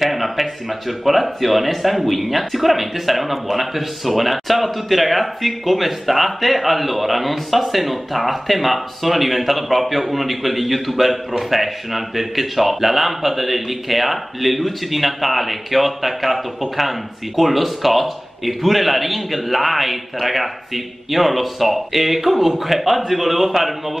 hai una pessima circolazione sanguigna sicuramente sarai una buona persona ciao a tutti ragazzi come state? allora non so se notate ma sono diventato proprio uno di quegli youtuber professional perché ho la lampada dell'Ikea le luci di Natale che ho attaccato poc'anzi con lo scotch e pure la ring light ragazzi io non lo so. E comunque oggi volevo fare un nuovo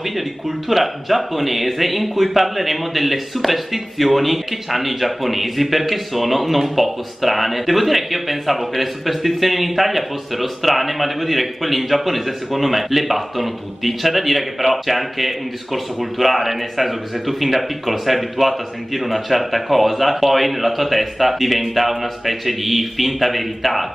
video di cultura giapponese in cui parleremo delle superstizioni che hanno i giapponesi perché sono non poco strane. Devo dire che io pensavo che le superstizioni in Italia fossero strane ma devo dire che quelle in giapponese secondo me le battono tutti. C'è da dire che però c'è anche un discorso culturale nel senso che se tu fin da piccolo sei abituato a sentire una certa cosa poi nella tua testa diventa una specie di finta verità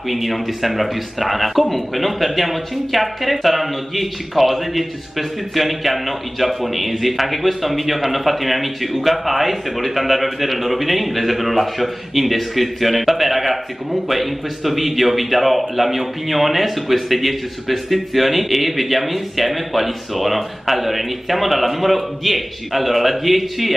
quindi non non ti sembra più strana. Comunque non perdiamoci in chiacchiere saranno 10 cose 10 superstizioni che hanno i giapponesi. Anche questo è un video che hanno fatto i miei amici Ugapai se volete andare a vedere il loro video in inglese ve lo lascio in descrizione. Vabbè ragazzi comunque in questo video vi darò la mia opinione su queste 10 superstizioni e vediamo insieme quali sono. Allora iniziamo dalla numero 10 allora la 10 è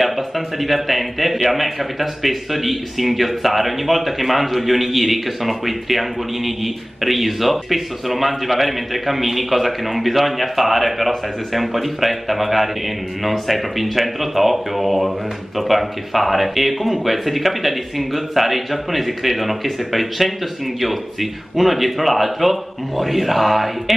abbastanza divertente e a me capita spesso di singhiozzare. Ogni volta che mangio gli onigiri che sono quei triangolini di riso. Spesso se lo mangi magari mentre cammini cosa che non bisogna fare però sai se sei un po' di fretta magari e non sei proprio in centro Tokyo eh, lo puoi anche fare. E comunque se ti capita di singhiozzare i giapponesi credono che se fai 100 singhiozzi uno dietro l'altro morirai. E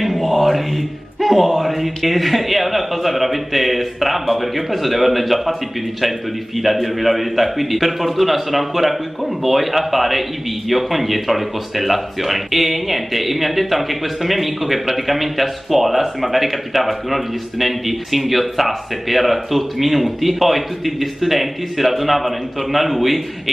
muori muori e, è una cosa veramente stramba perché io penso di averne già fatti più di 100 di fila a dirvi la verità. Quindi per fortuna sono ancora qui con voi a fare i video con dietro le costellazioni. E niente e mi ha detto anche questo mio amico che praticamente a scuola se magari capitava che uno degli studenti singhiozzasse per tot minuti poi tutti gli studenti si radunavano intorno a lui e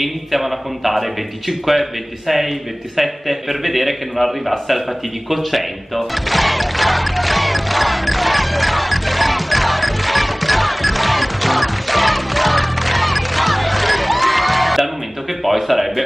iniziavano a contare 25, 26, 27 per vedere che non arrivasse al fatidico 100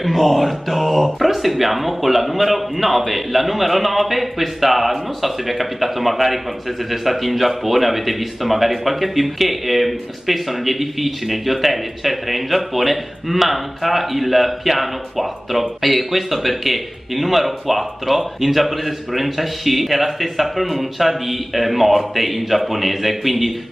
morto proseguiamo con la numero 9 la numero 9 questa non so se vi è capitato magari se siete stati in Giappone avete visto magari qualche film che eh, spesso negli edifici negli hotel eccetera in Giappone manca il piano 4 e questo perché il numero 4 in giapponese si pronuncia shi che è la stessa pronuncia di eh, morte in giapponese. Quindi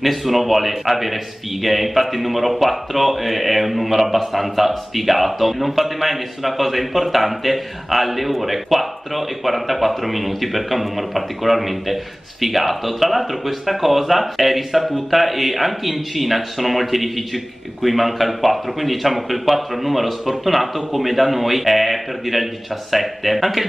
nessuno vuole avere sfighe. Infatti il numero 4 eh, è un numero abbastanza sfigato. Non fate mai nessuna cosa importante alle ore 4 e 44 minuti perché è un numero particolarmente sfigato. Tra l'altro questa cosa è risaputa e anche in Cina ci sono molti edifici cui manca il 4 quindi diciamo che il 4 è un numero sfortunato come da noi è per dire il 17 anche il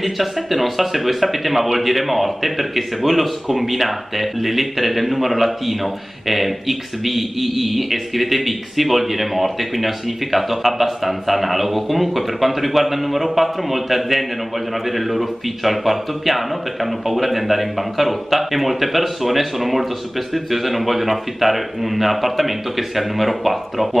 17 non so se voi sapete ma vuol dire morte perché se voi lo scombinate le lettere del numero latino eh, XVII e scrivete Vixi vuol dire morte quindi ha un significato abbastanza analogo. Comunque per quanto riguarda il numero 4 molte aziende non vogliono avere il loro ufficio al quarto piano perché hanno paura di andare in bancarotta e molte persone sono molto superstiziose e non vogliono affittare un appartamento che sia il numero 4 o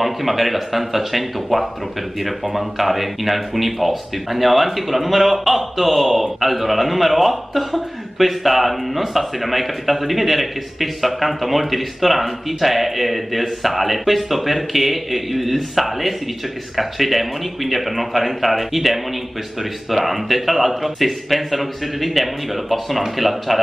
anche magari la stanza 104 per dire può mancare in alcuni posti. Andiamo avanti con la numero 8 allora la numero 8 questa non so se vi è mai capitato di vedere che spesso accanto a molti ristoranti c'è eh, del sale. Questo perché eh, il sale si dice che scaccia caccia i demoni quindi è per non far entrare i demoni in questo ristorante. Tra l'altro se pensano che siete dei demoni ve lo possono anche lanciare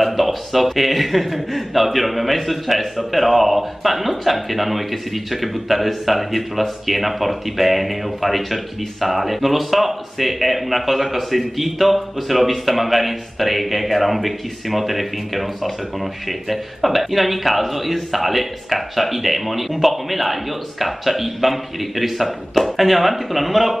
addosso. E no oddio non mi è mai successo però ma non c'è anche da noi che si dice che buttare il sale dietro la schiena porti bene o fare i cerchi di sale. Non lo so se è una cosa che ho sentito o se l'ho vista magari in Streghe che era un vecchissimo telefilm che non so se conoscete. Vabbè in ogni caso il sale scaccia i demoni. Un po' come l'aglio scaccia i vampiri risaputo. Andiamo avanti con la numero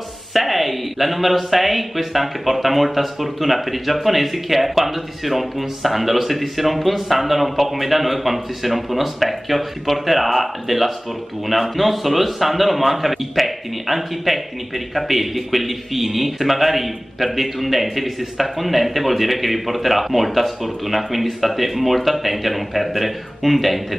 6 La numero 6, questa anche porta molta sfortuna per i giapponesi Che è quando ti si rompe un sandalo. Se ti si rompe un sandalo, un po' come da noi Quando ti si rompe uno specchio Ti porterà della sfortuna. Non solo il sandalo, ma anche i pettini. Anche i pettini per i capelli, quelli fini. Se magari perdete un dente vi si stacca un dente Vuol dire che vi porterà molta sfortuna. Quindi state molto attenti a non perdere un dente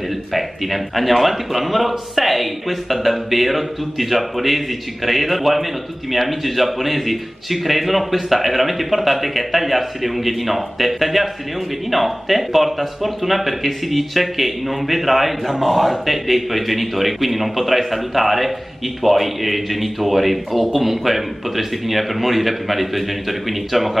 del pettine. Andiamo avanti con la numero 6 Questa davvero tutti i giapponesi ci credono o almeno tutti i miei amici giapponesi ci credono questa è veramente importante che è tagliarsi le unghie di notte. Tagliarsi le unghie di notte porta sfortuna perché si dice che non vedrai la morte dei tuoi genitori quindi non potrai salutare i tuoi eh, genitori o comunque potresti finire per morire prima dei tuoi genitori. Quindi diciamo che è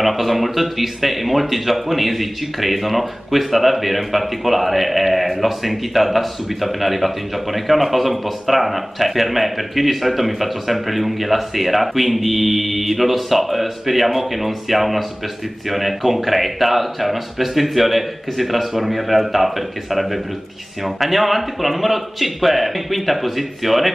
una cosa molto triste e molti giapponesi ci credono. Questa davvero in particolare l'ho sentita da subito appena arrivato in Giappone che è una cosa un po' strana. Cioè per me perché io di solito mi faccio sempre le unghie la sera quindi the non lo so eh, speriamo che non sia una superstizione concreta cioè una superstizione che si trasformi in realtà perché sarebbe bruttissimo. Andiamo avanti con la numero 5 in quinta posizione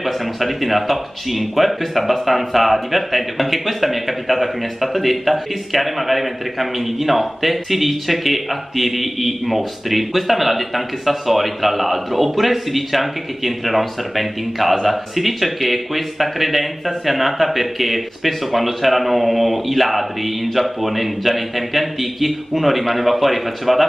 qua siamo saliti nella top 5 questa è abbastanza divertente anche questa mi è capitata che mi è stata detta fischiare magari mentre cammini di notte si dice che attiri i mostri. Questa me l'ha detta anche Sassori tra l'altro oppure si dice anche che ti entrerà un serpente in casa. Si dice che questa credenza sia nata perché spesso quando c'erano i ladri in Giappone già nei tempi antichi uno rimaneva fuori faceva da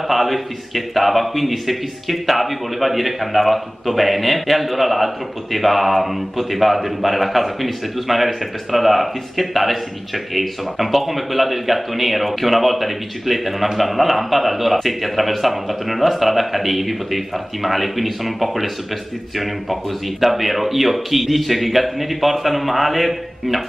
palo e fischiettava quindi se fischiettavi voleva dire che andava tutto bene e allora l'altro poteva, poteva derubare la casa. Quindi se tu magari sei per strada a fischiettare si dice che insomma è un po' come quella del gatto nero che una volta le biciclette non avevano la lampada allora se ti attraversava un gatto nero nella strada cadevi potevi farti male. Quindi sono un po' quelle superstizioni un po' così. Davvero io chi dice che i gatti neri portano male? No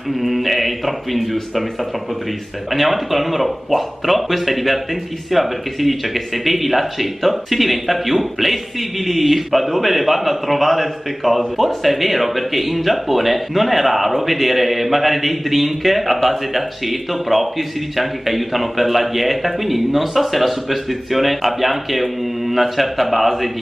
mm, è troppo ingiusto mi sta troppo triste. Andiamo avanti con la numero 4 questa è divertentissima perché si dice che se bevi l'aceto si diventa più flessibili. Ma dove le vanno a trovare queste cose? Forse è vero perché in Giappone non è raro vedere magari dei drink a base di aceto proprio si dice anche che aiutano per la dieta quindi non so se la superstizione abbia anche una certa base di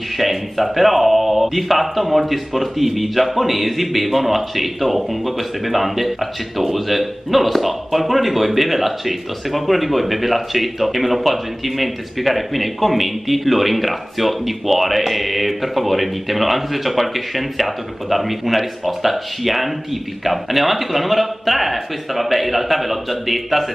scienza però di fatto molti sportivi giapponesi bevono aceto o comunque queste bevande acetose. Non lo so qualcuno di voi beve l'aceto? Se qualcuno di voi beve l'aceto e me lo può gentilmente spiegare qui nei commenti lo ringrazio di cuore e per favore ditemelo anche se c'è qualche scienziato che può darmi una risposta scientifica. Andiamo avanti con la numero 3 questa vabbè in realtà ve l'ho già detta se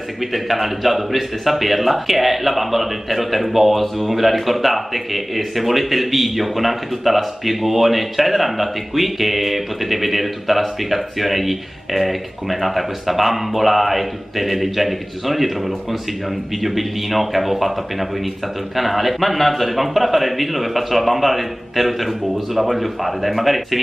seguite il canale già dovreste saperla che è la bambola del Tero Terubosu ve la ricordate che eh, se volete il video con anche tutta la spiegone eccetera andate qui che potete vedere tutta la spiegazione di eh, come è nata questa bambola e tutte le leggende che ci sono dietro. Ve lo consiglio è un video bellino che avevo fatto appena avevo iniziato il canale. Mannaggia devo ancora fare il video dove faccio la bambola del Tero Terubosu la voglio fare dai magari se vi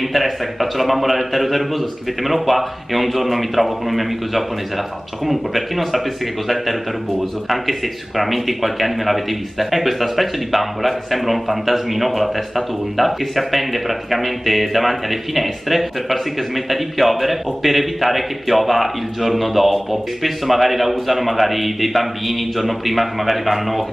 interessa che faccio la bambola del Tero Terubosu scrivetemelo qua e un giorno mi trovo con un mio amico giapponese e la faccio. Comunque per chi non sapesse che cos'è il Tero Terubosu anche se sicuramente in qualche anime l'avete vista è questa specie di bambola che sembra un fantasmino con la testa tonda che si appende praticamente davanti alle finestre per far sì che smetta di piovere o per evitare che piova il giorno dopo. Spesso magari la usano magari dei bambini il giorno prima che magari vanno che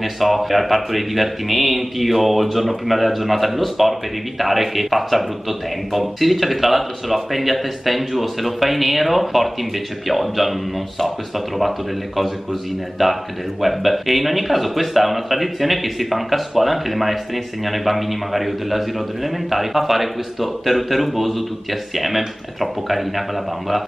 ne so al parco dei divertimenti o il giorno prima della giornata dello sport per evitare che faccia brutto tempo. Si dice che tra l'altro se lo appendi a testa in giù o se lo fai nero porti invece pioggia non so questo ho trovato delle cose così nel dark del web. E in ogni caso questa è una tradizione che si fa anche a scuola anche le maestre insegnano ai bambini magari o dell'asilo o delle elementari a fare questo teru teruboso tutti assieme. È troppo carina quella bambola.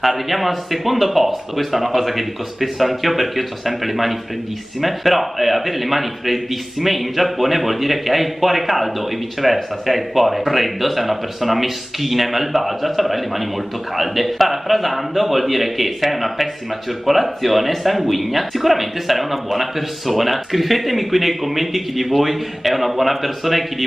Arriviamo al secondo posto. Questa è una cosa che dico spesso anch'io perché io ho sempre le mani freddissime. Però eh, avere le mani freddissime in Giappone vuol dire che hai il cuore caldo e viceversa. Se hai il cuore freddo sei una persona meschina e malvagia avrai le mani molto calde. Parafrasando vuol dire che se hai una pessima circolazione sanguigna sicuramente sarai una buona persona. Scrivetemi qui nei commenti chi di voi è una buona persona e chi di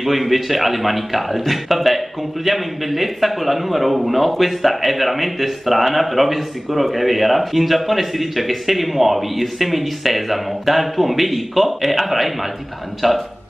voi invece ha le mani calde vabbè concludiamo in bellezza con la numero 1 questa è veramente strana però vi assicuro che è vera. In Giappone si dice che se rimuovi il seme di sesamo dal tuo ombelico eh, avrai mal di pancia.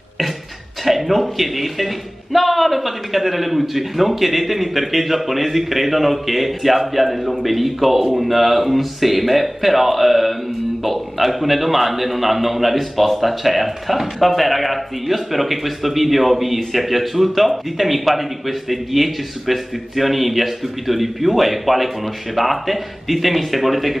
Cioè non chiedetemi No, non fatevi cadere le luci. Non chiedetemi perché i giapponesi credono che si abbia nell'ombelico un, un, seme Però, ehm, boh, alcune domande non hanno una risposta certa. Vabbè ragazzi, io spero che questo video vi sia piaciuto. Ditemi quali di queste 10 superstizioni vi ha stupito di più e quale conoscevate. Ditemi se volete che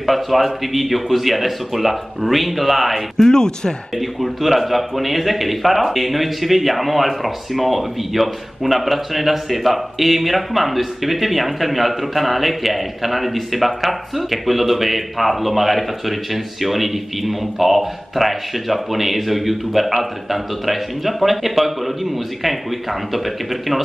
faccio altri video così adesso con la ring light Luce. Di cultura giapponese che li farò. E noi ci vediamo al prossimo video video. Un abbraccione da Seba. E mi raccomando iscrivetevi anche al mio altro canale che è il canale di Seba Katsu che è quello dove parlo magari faccio recensioni di film un po' trash giapponese o youtuber altrettanto trash in Giappone e poi quello di musica in cui canto perché per chi non lo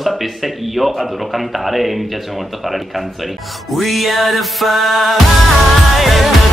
sapesse io adoro cantare e mi piace molto fare le canzoni. We are the fire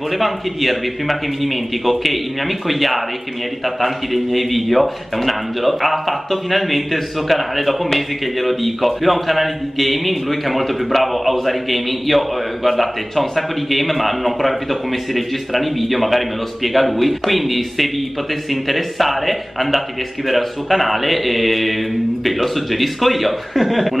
volevo anche dirvi prima che mi dimentico che il mio amico Yari che mi edita tanti dei miei video è un angelo ha fatto finalmente il suo canale dopo mesi che glielo dico. Lui ha un canale di gaming lui che è molto più bravo a usare i gaming. Io eh, guardate ho un sacco di game ma non ho ancora capito come si registrano i video magari me lo spiega lui. Quindi se vi potesse interessare andatevi a iscrivere al suo canale e mm, ve lo suggerisco io. Un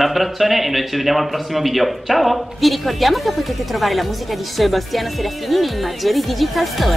abbraccione e noi ci vediamo al prossimo video. Ciao! Vi ricordiamo che potete trovare la musica di Sebastiano Serafini nei ジェリディジをスト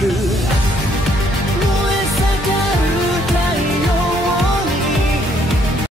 る